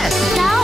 I'll do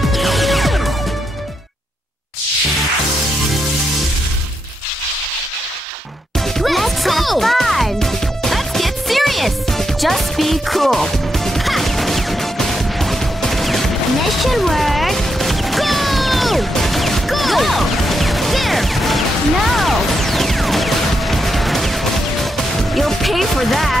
for that.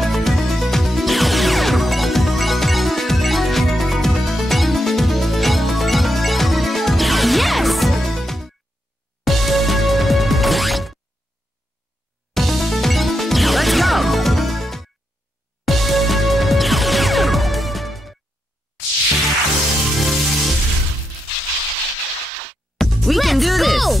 We can do this.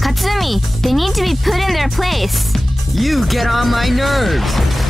Katsumi, they need to be put in their place. You get on my nerves.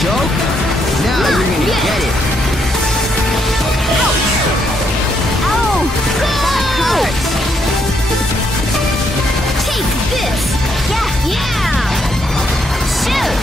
Joke? Now Not you're gonna yet. get it. Oh! Go! Take this! Yeah! Yeah! Shoot!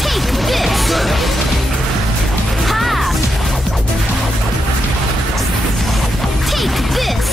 Take this! Ha! Take this!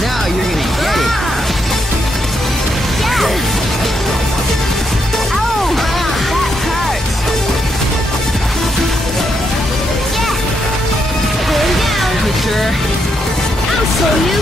Now you're gonna get it! Ah! Oh! That hurts! Going down! I'll show you!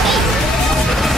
Hey.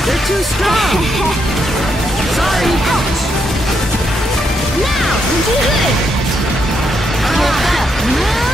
You're too strong! Sorry! Ouch! Now! Do good! Ah.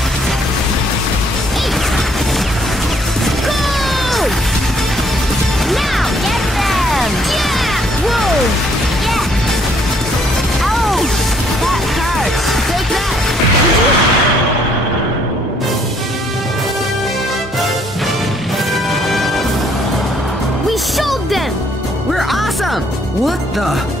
What the?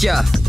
життя.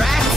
track.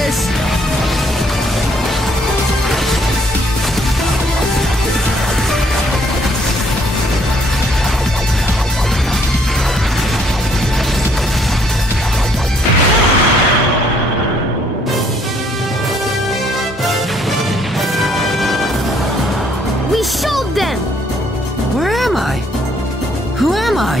try.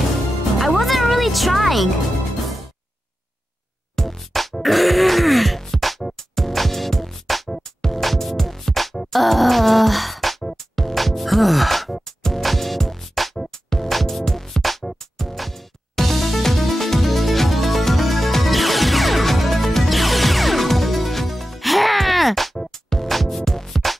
I wasn't really trying.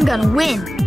I'm gonna win.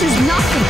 This is nothing.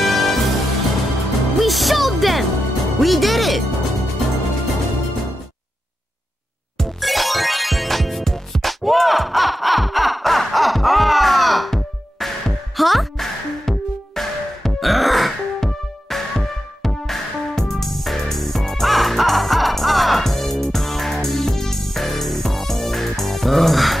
Ugh.